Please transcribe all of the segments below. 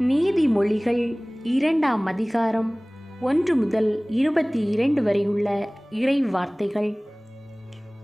நீதிமொழிகள் இரண்டாம் அதிகாரம் ஒன்று முதல் இருபத்தி இரண்டு வரை உள்ள இறை வார்த்தைகள்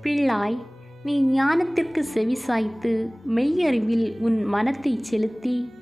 பிள்ளாய் நீ ஞானத்திற்கு செவிசாய்த்து மெய்யறிவில் உன் மனத்தை செலுத்தி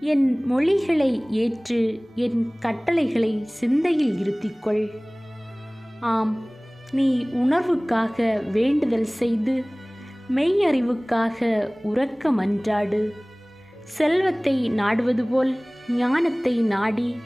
என் மொழிகளை ஏற்று என் கட்டளைகளை சிந்தையில் இருத்திக்கொள். ஆம் நீ உணர்வுக்காக வேண்டுதல் செய்து மெய்யறிவுக்காக உறக்க மன்றாடு செல்வத்தை நாடுவது போல் ஞானத்தை நாடி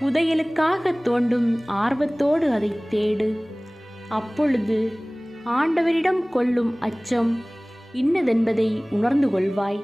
புதையலுக்காக தோண்டும் ஆர்வத்தோடு அதை தேடு. அப்பொழுது ஆண்டவரிடம் கொள்ளும் அச்சம் இன்னதென்பதை உணர்ந்து கொள்வாய்.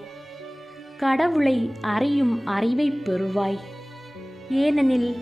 கடவுளை அறியும் அறிவை பெறுவாய். ஏனெனில்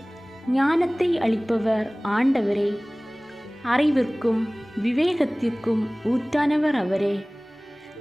ஞானத்தை அளிப்பவர் ஆண்டவரே. அறிவிற்கும் விவேகத்திற்கும் ஊற்றானவர் அவரே.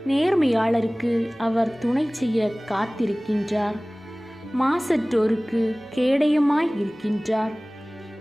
நேர்மையாளருக்கு அவர் துணை செய்ய காத்திருக்கின்றார். மாசற்றோருக்கு கேடயமாய் இருக்கின்றார்.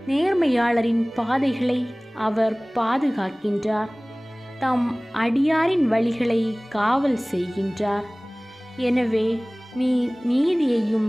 நேர்மையாளரின் பாதைகளை அவர் பாதுகாக்கின்றார். தம் அடியாரின் வழிகளை காவல் செய்கின்றார். எனவே நீ நீதியையும்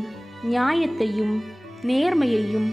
நியாயத்தையும் நேர்மையையும்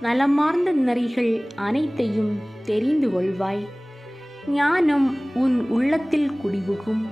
நலமார்ந்த நெறிகள் அனைத்தையும் தெரிந்து கொள்வாய். ஞானம் உன் உள்ளத்தில் குடிபுகும்.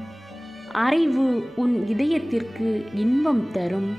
அறிவு உன் இதயத்திற்கு இன்பம் தரும்.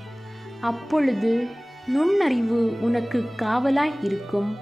அப்பொழுது நுண்ணறிவு உனக்கு காவலாய் இருக்கும்.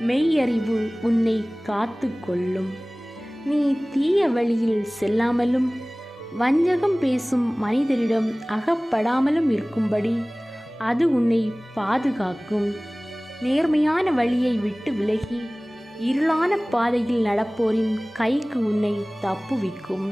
மெய்யறிவு உன்னை காத்து கொள்ளும். நீ தீய வழியில் செல்லாமலும் வஞ்சகம் பேசும் மனிதரிடம் அகப்படாமலும் இருக்கும்படி அது உன்னை பாதுகாக்கும். நேர்மையான வழியை விட்டு விலகி இருளான பாதையில் நடப்போரின் கைக்கு உன்னை தப்புவிக்கும்.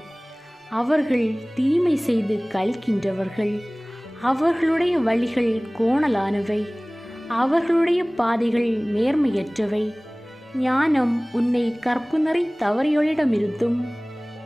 அவர்கள் தீமை செய்து கழிக்கின்றவர்கள். அவர்களுடைய வழிகள் கோணலானவை. அவர்களுடைய பாதைகள் நேர்மையற்றவை. ஞானம் உன்னை கற்புநறை தவறியோளிடமிருந்தும்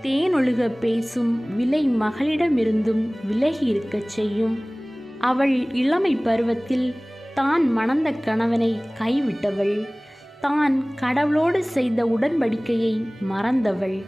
தேனொழுக பேசும் விலை மகளிடமிருந்தும் விலகி இருக்கச் செய்யும். அவள் இளமை பருவத்தில் தான் மணந்த கணவனை கைவிட்டவள். தான் கடவுளோடு செய்த உடன்படிக்கையை மறந்தவள்.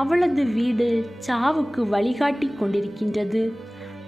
அவளது வீடு சாவுக்கு வழிகாட்டி கொண்டிருக்கின்றது.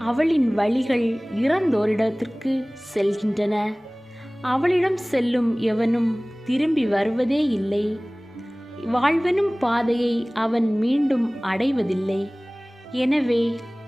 அவளின் வழிகள் இறந்தோரிடத்திற்கு செல்கின்றன. அவளிடம் செல்லும் எவனும் திரும்பி வருவதே இல்லை. வாழ்வெனும் பாதையை அவன் மீண்டும் அடைவதில்லை. எனவே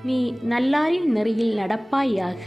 நீ நல்லாரின் நெறியில் நடப்பாயாக.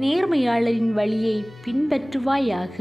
நேர்மையாளரின் வழியை பின்பற்றுவாயாக.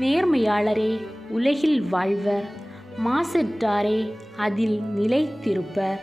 நேர்மையாளரே உலகில் வாழ்வர். மாசற்றாரே அதில் நிலைத்திருப்பர்.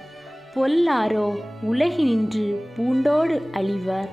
பொல்லாரோ உலகினின்று பூண்டோடு அழிவர்.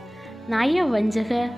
நயவஞ்சக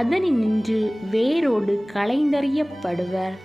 அதனினின்று வேரோடு களைந்தறியப்படுவர்.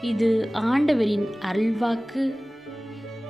இது ஆண்டவரின் அருள்வாக்கு.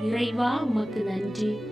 இறைவா உமக்கு நன்றி.